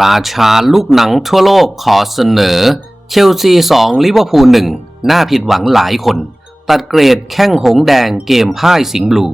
ราชาลูกหนังทั่วโลกขอเสนอ เชลซี 2 ลิเวอร์พูล 1 น่าผิดหวังหลายคน ตัดเกรดแข้งหงแดงเกมพ่ายสิงห์บลู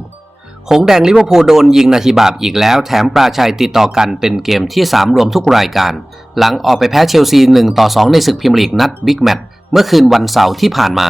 หงแดงลิเวอร์พูลโดนยิงนาทีบาปอีกแล้วแถมปราชัยติดต่อกันเป็นเกมที่ 3 รวมทุกรายการ หลังออกไปแพ้เชลซี 1 ต่อ 2 ในศึกพรีเมียร์ลีกนัดบิ๊กแมตช์เมื่อคืนวันเสาร์ที่ผ่านมา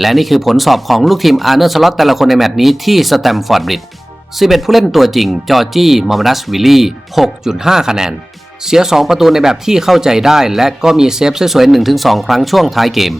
และนี่คือผลสอบของลูกทีมอาร์เนอร์สล็อตแต่ละคนในแมตช์นี้ที่สแตมฟอร์ดบริดจ์11ผู้เล่นตัวจริงจอร์จี้มอมดัสวิลลี่ 6.5 คะแนน เสีย 2 ประตูในแบบที่เข้าใจได้ และก็มีเซฟสวยๆ1-2 ครั้งช่วงท้ายเกม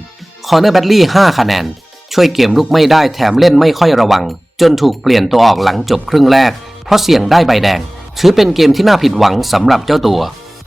คอร์เนอร์แบดลี่ 5 คะแนน ช่วยเกมลุกไม่ได้แถมเล่นไม่ค่อยระวัง จนถูกเปลี่ยนตัวออกหลังจบครึ่งแรก เพราะเสี่ยงได้ใบแดง ถือเป็นเกมที่น่าผิดหวังสำหรับเจ้าตัว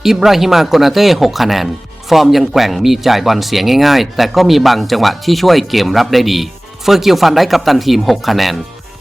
อิบราฮิมาโกนาเต้ 6 คะแนน ฟอร์มยังแกว่งมีจ่ายบอลเสียง่ายๆ แต่ก็มีบางจังหวะที่ช่วยเกมรับได้ดี เฟอร์กิลฟันได้กับตันทีม 6 คะแนน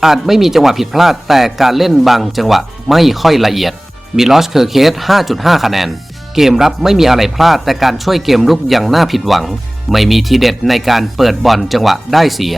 อาจไม่มีจังหวะผิดพลาดแต่การเล่นบางจังหวะไม่ค่อยละเอียด มีลอสเคอร์เคส 5.5 คะแนน เกมรับไม่มีอะไรพลาดแต่การช่วยเกมรุกยังน่าผิดหวัง ไม่มีทีเด็ดในการเปิดบอลจังหวะได้เสีย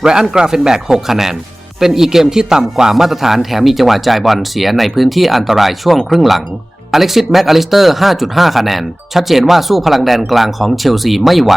ไรอันกราเฟนแบก 6 คะแนน เป็นอีกเกมที่ต่ำกว่ามาตรฐานแถมมีจังหวะจ่ายบอลเสียในพื้นที่อันตรายช่วงครึ่งหลังอเล็กซิสแม็กอลิสเตอร์ 5.5 คะแนน ชัดเจนว่าสู้พลังแดนกลางของเชลซีไม่ไหว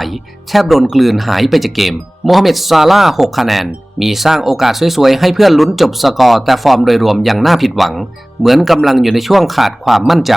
แทบโดนกลืนหายไปจากเกม โมฮัมเหม็ดซาลาห6คะแนน มีสร้างโอกาสสวยๆ ให้เพื่อนลุ้นจบสกอร์ แต่ฟอร์มโดยรวมยังน่าผิดหวัง เหมือนกำลังอยู่ในช่วงขาดความมั่นใจ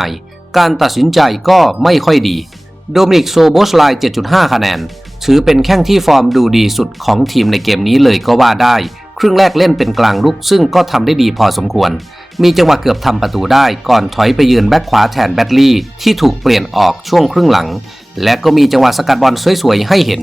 การตัดสินใจก็ไม่ค่อยดี โดมินิกโซโบสไล7.5 คะแนน ถือเป็นแข้งที่ฟอร์มดูดีสุดของทีมในเกมนี้เลยก็ว่าได้ ครึ่งแรกเล่นเป็นกลางรุกซึ่งก็ทำได้ดีพอสมควร มีจังหวะเกือบทำประตูได้ ก่อนถอยไปยืนแบ็คขวาแทนแบดลี่ที่ถูกเปลี่ยนออกช่วงครึ่งหลัง และก็มีจังหวะสกัดบอลสวยๆให้เห็น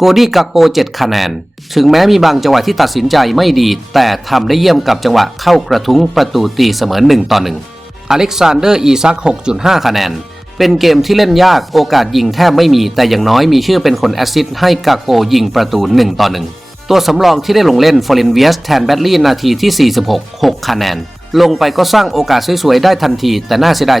โกดี้กักโป7คะแนน ถึงแม้มีบางจังหวะที่ตัดสินใจไม่ดี แต่ทำได้เยี่ยมกับจังหวะเข้ากระทุ้งประตูตีเสมอ1ต่อ1อเล็กซานเดอร์อีซัก 6.5 คะแนน เป็นเกมที่เล่นยากโอกาสยิงแทบไม่มี แต่อย่างน้อยมีชื่อเป็นคนแอสซิสต์ให้กาโกยิงประตู1ต่อ1ตัวสำรองที่ได้ลงเล่นฟอรินเวียสแทนแบดลี่นาทีที่ 46 6 คะแนนลงไปก็สร้างโอกาสสวยๆได้ทันที แต่น่าเสียดาย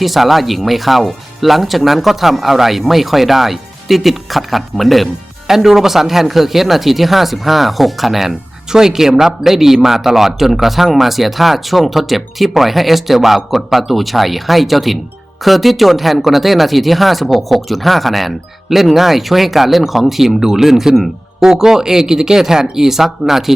ที่ซาร่ายิงไม่เข้า หลังจากนั้นก็ทำอะไรไม่ค่อยได้ ติดติดขัดขัดเหมือนเดิม แอนดูโรบสันแทนเคอร์เคสนาทีที่ 55 6 คะแนน ช่วยเกมรับได้ดีมาตลอดจนกระทั่งมาเสียท่าช่วงทดเจ็บที่ปล่อยให้เอสเจวาลกดประตูชัยให้เจ้าถิ่น เคอร์ติสโจนแทนกนาเต้นาทีที่ 56 6.5 คะแนน เล่นง่ายช่วยให้การเล่นของทีมดูลื่นขึ้น อูโกเอกิติเก้แทนอีซักนาที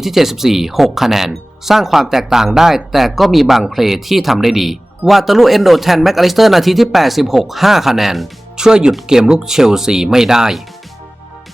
ที่ 74 6 คะแนน สร้างความแตกต่างได้แต่ก็มีบางเพลย์ที่ทำได้ดีวาตาลูเอนโดแทนแม็กอลิสเตอร์นาทีที่ 86 5 คะแนน ช่วยหยุดเกมลุกเชลซีไม่ได้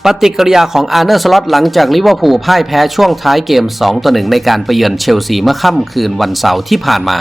ปฏิกิริยาของอาร์เนอร์สล็อตหลังจากลิเวอร์พูลพ่ายแพ้ช่วงท้ายเกม 2 ต่อ 1 ในการไปเยือนเชลซีเมื่อค่ำคืนวันเสาร์ที่ผ่านมา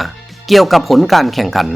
เกี่ยวกับผลการแข่งขัน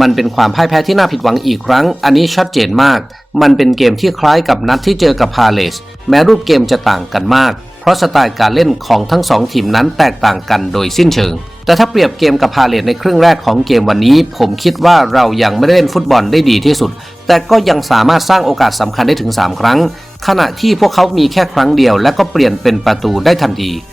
มันเป็นความพ่ายแพ้ที่น่าผิดหวังอีกครั้ง อันนี้ชัดเจนมาก มันเป็นเกมที่คล้ายกับนัดที่เจอกับพาเลสแม้รูปเกมจะต่างกันมาก เพราะสไตล์การเล่นของทั้งสองทีมนั้นแตกต่างกันโดยสิ้นเชิง แต่ถ้าเปรียบเกมกับพาเลสในครึ่งแรกของเกมวันนี้ ผมคิดว่าเรายังไม่ได้เล่นฟุตบอลได้ดีที่สุด แต่ก็ยังสามารถสร้างโอกาสสำคัญได้ถึง 3 ครั้ง ขณะที่พวกเขามีแค่ครั้งเดียวและก็เปลี่ยนเป็นประตูได้ทันที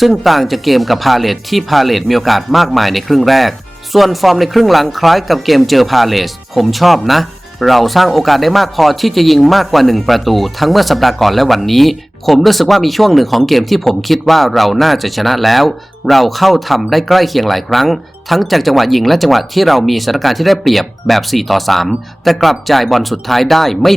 ซึ่งต่างจากเกมกับพาเลสที่พาเลสมีโอกาสมากมายในครึ่งแรก ส่วนฟอร์มในครึ่งหลังคล้ายกับเกมเจอพาเลสผมชอบนะ เราสร้างโอกาสได้มากพอที่จะยิงมากกว่า 1 ประตู ทั้งเมื่อสัปดาห์ก่อนและวันนี้ ผมรู้สึกว่ามีช่วงหนึ่งของเกมที่ผมคิดว่าเราน่าจะชนะแล้ว เราเข้าทำได้ใกล้เคียงหลายครั้ง ทั้งจากจังหวะยิงและจังหวะที่เรามีสถานการณ์ที่ได้เปรียบแบบ 4 ต่อ 3 แต่กลับจ่ายบอลสุดท้ายได้ไม่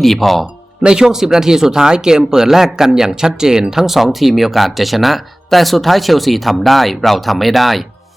ดีพอ ในช่วง 10 นาทีสุดท้ายเกมเปิดแลกกันอย่างชัดเจน ทั้ง 2 ทีมมีโอกาสจะชนะ แต่สุดท้ายเชลซีทำได้เราทำไม่ได้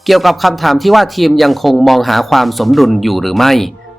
เกี่ยวกับคำถามที่ว่าทีมยังคงมองหาความสมดุลอยู่หรือไม่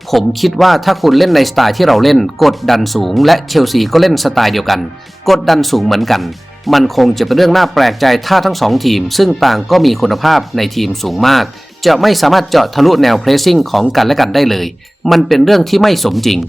ผมคิดว่าถ้าคุณเล่นในสไตล์ที่เราเล่นกดดันสูง และเชลซีก็เล่นสไตล์เดียวกัน กดดันสูงเหมือนกัน มันคงจะเป็นเรื่องน่าแปลกใจถ้าทั้งสองทีม ซึ่งต่างก็มีคุณภาพในทีมสูงมาก จะไม่สามารถเจาะทะลุแนวเพรสซิ่งของกันและกันได้เลย มันเป็นเรื่องที่ไม่สมจริง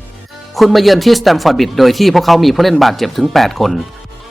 คุณมาเยือนที่สแตมฟอร์ดบิดโดยที่พวกเขามีผู้เล่นบาดเจ็บถึง 8 คน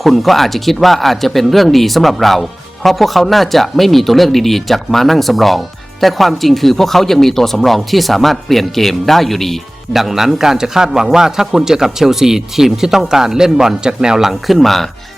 คุณก็อาจจะคิดว่าอาจจะเป็นเรื่องดีสำหรับเรา เพราะพวกเขาน่าจะไม่มีตัวเลือกดีๆ จากมานั่งสำรอง แต่ความจริงคือพวกเขายังมีตัวสำรองที่สามารถเปลี่ยนเกมได้อยู่ดี ดังนั้นการจะคาดหวังว่าถ้าคุณเจอกับเชลซีทีมที่ต้องการเล่นบอลจากแนวหลังขึ้นมา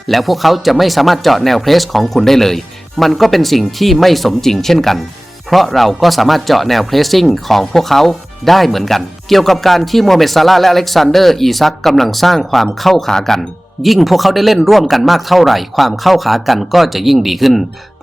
แล้วพวกเขาจะไม่สามารถเจาะแนวเพรสของคุณได้เลย มันก็เป็นสิ่งที่ไม่สมจริงเช่นกัน เพราะเราก็สามารถเจาะแนวเพรสซิ่งของพวกเขา ได้เหมือนกัน เกี่ยวกับการที่โมเมดซาลาและอเล็กซานเดอร์อีซักกำลังสร้างความเข้าขากัน ยิ่งพวกเขาได้เล่นร่วมกันมากเท่าไหร่ ความเข้าขากันก็จะยิ่งดีขึ้น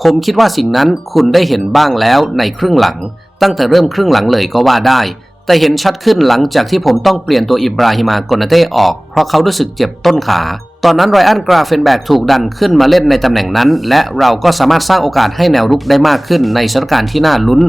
ผมคิดว่าสิ่งนั้นคุณได้เห็นบ้างแล้วในครึ่งหลัง ตั้งแต่เริ่มครึ่งหลังเลยก็ว่าได้ แต่เห็นชัดขึ้นหลังจากที่ผมต้องเปลี่ยนตัวอิบราฮิมากนาเต้ออก เพราะเขารู้สึกเจ็บต้นขา ตอนนั้นไรอันกราเฟนแบกถูกดันขึ้นมาเล่นในตำแหน่งนั้น และเราก็สามารถสร้างโอกาสให้แนวรุกได้มากขึ้นในสถานการณ์ที่น่าลุ้น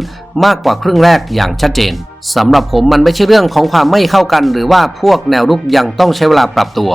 มากกว่าครึ่งแรกอย่างชัดเจนสำหรับผมมันไม่ใช่เรื่องของความไม่เข้ากัน หรือว่าพวกแนวรุกยังต้องใช้เวลาปรับตัว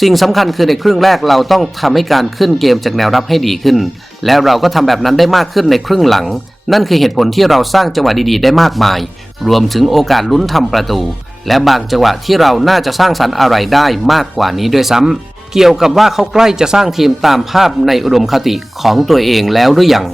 สิ่งสำคัญคือในครึ่งแรกเราต้องทำให้การขึ้นเกมจากแนวรับให้ดีขึ้น และเราก็ทำแบบนั้นได้มากขึ้นในครึ่งหลัง นั่นคือเหตุผลที่เราสร้างจังหวะดีๆ ได้มากมาย รวมถึงโอกาสลุ้นทำประตู และบางจังหวะที่เราน่าจะสร้างสรรค์อะไรได้มากกว่านี้ด้วยซ้ำ เกี่ยวกับว่าเขาใกล้จะสร้างทีมตามภาพในอุดมคติของตัวเองแล้วหรือยัง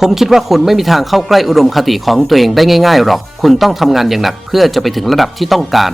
ผมคิดว่าคุณไม่มีทางเข้าใกล้อุดมคติของตัวเองได้ง่ายๆหรอก คุณต้องทำงานอย่างหนักเพื่อจะไปถึงระดับที่ต้องการ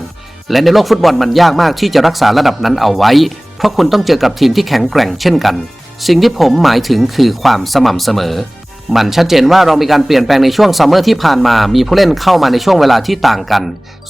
และในโลกฟุตบอลมันยากมากที่จะรักษาระดับนั้นเอาไว้ เพราะคุณต้องเจอกับทีมที่แข็งแกร่งเช่นกัน สิ่งที่ผมหมายถึงคือความสม่ำเสมอ มันชัดเจนว่าเรามีการเปลี่ยนแปลงในช่วงซัมเมอร์ที่ผ่านมา มีผู้เล่นเข้ามาในช่วงเวลาที่ต่างกัน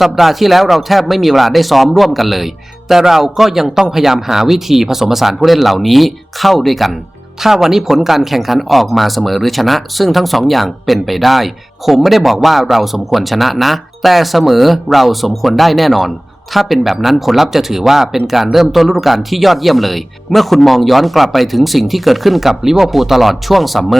สัปดาห์ที่แล้วเราแทบไม่มีเวลาได้ซ้อมร่วมกันเลย แต่เราก็ยังต้องพยายามหาวิธีผสมผสานผู้เล่นเหล่านี้เข้าด้วยกัน ถ้าวันนี้ผลการแข่งขันออกมาเสมอหรือชนะ ซึ่งทั้งสองอย่างเป็นไปได้ ผมไม่ได้บอกว่าเราสมควรชนะนะ แต่เสมอเราสมควรได้แน่นอน ถ้าเป็นแบบนั้นผลลัพธ์จะถือว่าเป็นการเริ่มต้นฤดูกาลที่ยอดเยี่ยมเลย เมื่อคุณมองย้อนกลับไปถึงสิ่งที่เกิดขึ้นกับลิเวอร์พูลตลอดช่วงซัมเม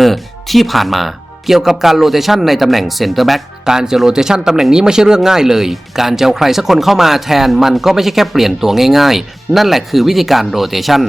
อร์ที่ผ่านมา เกี่ยวกับการโรเตชันในตำแหน่งเซนเตอร์แบ็กการจะโรเตชันตำแหน่งนี้ไม่ใช่เรื่องง่ายเลย การจะเอาใครสักคนเข้ามาแทนมันก็ไม่ใช่แค่เปลี่ยนตัวง่ายๆ นั่นแหละคือวิธีการโรเตชัน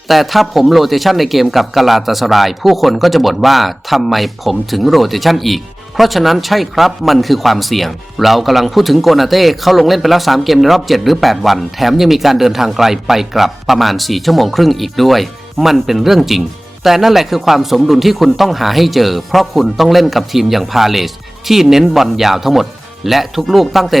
แต่ถ้าผมโรเตชันในเกมกับกาลาตาสราย ผู้คนก็จะบ่นว่าทำไมผมถึงโรเตชันอีก เพราะฉะนั้นใช่ครับมันคือความเสี่ยง เรากำลังพูดถึงโกนาเต้เขาลงเล่นไปแล้ว 3 เกมในรอบ 7 หรือ 8 วัน แถมยังมีการเดินทางไกลไปกลับประมาณ 4 ชั่วโมงครึ่งอีกด้วย มันเป็นเรื่องจริง แต่นั่นแหละคือความสมดุลที่คุณต้องหาให้เจอ เพราะคุณต้องเล่นกับทีมอย่างพาเลสที่เน้นบอลยาวทั้งหมด และทุกลูกตั้งแต่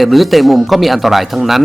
หรือเตะมุมก็มีอันตรายทั้งนั้น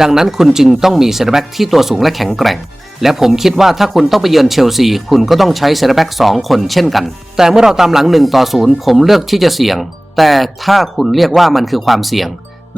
ดังนั้นคุณจึงต้องมีเซนเตอร์แบ็กที่ตัวสูงและแข็งแกร่ง และผมคิดว่าถ้าคุณต้องไปเยือนเชลซี คุณก็ต้องใช้เซนเตอร์แบ็ก2คนเช่นกัน แต่เมื่อเราตามหลัง1ต่อ0ผมเลือกที่จะเสี่ยง แต่ถ้าคุณเรียกว่ามันคือความเสี่ยง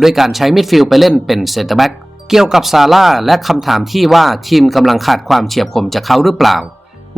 ด้วยการใช้มิดฟิลด์ไปเล่นเป็นเซนเตอร์แบ็กเกี่ยวกับซาร่าและคำถามที่ว่าทีมกำลังขาดความเฉียบคมจากเขาหรือเปล่า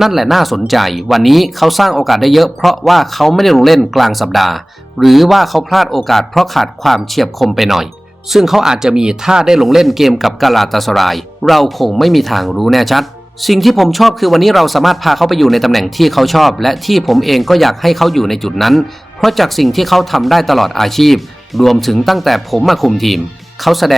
นั่นแหละน่าสนใจ วันนี้เขาสร้างโอกาสได้เยอะ เพราะว่าเขาไม่ได้ลงเล่นกลางสัปดาห์ หรือว่าเขาพลาดโอกาสเพราะขาดความเฉียบคมไปหน่อย ซึ่งเขาอาจจะมีถ้าได้ลงเล่นเกมกับกาลาตาสราย เราคงไม่มีทางรู้แน่ชัด สิ่งที่ผมชอบคือวันนี้เราสามารถพาเขาไปอยู่ในตำแหน่งที่เขาชอบ และที่ผมเองก็อยากให้เขาอยู่ในจุดนั้น เพราะจากสิ่งที่เขาทำได้ตลอดอาชีพ รวมถึงตั้งแต่ผมมาคุมทีม เขาแสด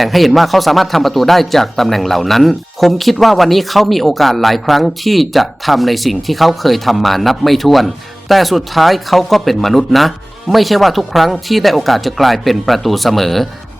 งให้เห็นว่าเขาสามารถทำประตูได้จากตำแหน่งเหล่านั้น ผมคิดว่าวันนี้เขามีโอกาสหลายครั้งที่จะทำในสิ่งที่เขาเคยทำมานับไม่ถ้วน แต่สุดท้ายเขาก็เป็นมนุษย์นะ ไม่ใช่ว่าทุกครั้งที่ได้โอกาสจะกลายเป็นประตูเสมอ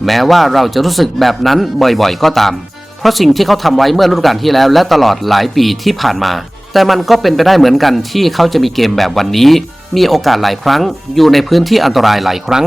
แม้ว่าเราจะรู้สึกแบบนั้นบ่อยๆ ก็ตาม เพราะสิ่งที่เขาทำไว้เมื่อฤดูกาลที่แล้วและตลอดหลายปีที่ผ่านมา แต่มันก็เป็นไปได้เหมือนกันที่เขาจะมีเกมแบบวันนี้ มีโอกาสหลายครั้ง อยู่ในพื้นที่อันตรายหลายครั้ง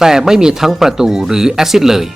แต่ไม่มีทั้งประตูหรือแอซิสต์เลย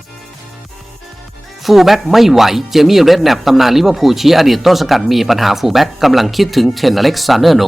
ฟูลแบ็กไม่ไหว เจมี่เรดแนปตำนานลิเวอร์พูลชี้อดีตต้นสังกัดมีปัญหาฟูลแบ็กกำลังคิดถึงเทนอเล็กซานเดอร์โน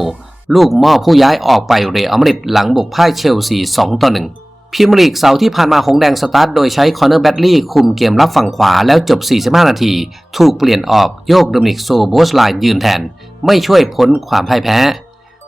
ลูกม่อผู้ย้ายออกไปเรอัลมาดริดหลังบุกพ่ายเชลซี2ต่อ1พรีเมียร์ลีกเสาที่ผ่านมาหงแดงสตาร์ทโดยใช้คอนเนอร์แบดลีย์คุมเกมรับฝั่งขวาแล้วจบ 45 นาที ถูกเปลี่ยนออกโยกโดมินิกโซโบสไลน์ยืนแทน ไม่ช่วยพ้นความพ่ายแพ้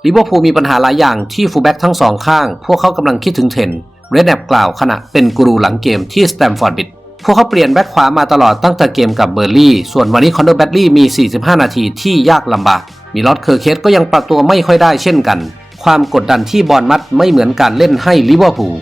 ลิเวอร์พูลมีปัญหาหลายอย่างที่ฟูลแบ็กทั้งสองข้าง พวกเขากำลังคิดถึงเทน เรดแนปกล่าวขณะเป็นกูรูหลังเกมที่สแตมฟอร์ดบิด พวกเขาเปลี่ยนแบ็คขวามาตลอดตั้งแต่เกมกับเบอร์ลี่ ส่วนวันนี้คอนเนอร์แบดลี่มี 45 นาทีที่ยากลำบาก มีลอตเคอร์เคสก็ยังปรับตัวไม่ค่อยได้เช่นกัน ความกดดันที่บอลมัดไม่เหมือนการเล่นให้ลิเวอร์พูล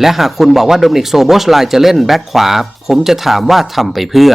และหากคุณบอกว่าโดมินิกโซโบสไลจะเล่นแบ็คขวา ผมจะถามว่าทำไปเพื่อ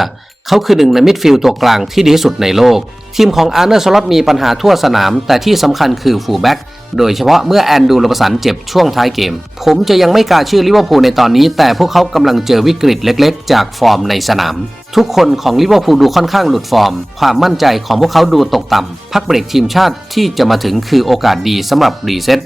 เขาคือหนึ่งในมิดฟิลด์ตัวกลางที่ดีที่สุดในโลก ทีมของอาร์เนอร์สล็อตมีปัญหาทั่วสนาม แต่ที่สำคัญคือฟูลแบ็ก โดยเฉพาะเมื่อแอนดูลประสันเจ็บช่วงท้ายเกม ผมจะยังไม่กล้าชื่อลิเวอร์พูลในตอนนี้ แต่พวกเขากำลังเจอวิกฤตเล็กๆ จากฟอร์มในสนาม ทุกคนของลิเวอร์พูลดูค่อนข้างหลุดฟอร์ม ความมั่นใจของพวกเขาดูตกต่ำพักเบรกทีมชาติที่จะมาถึงคือโอกาสดีสำหรับรีเซ็ต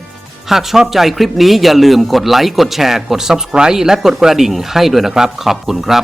หากชอบใจคลิปนี้อย่าลืมกดไลค์กดแชร์กด Subscribe และกดกระดิ่งให้ด้วยนะครับ ขอบคุณครับ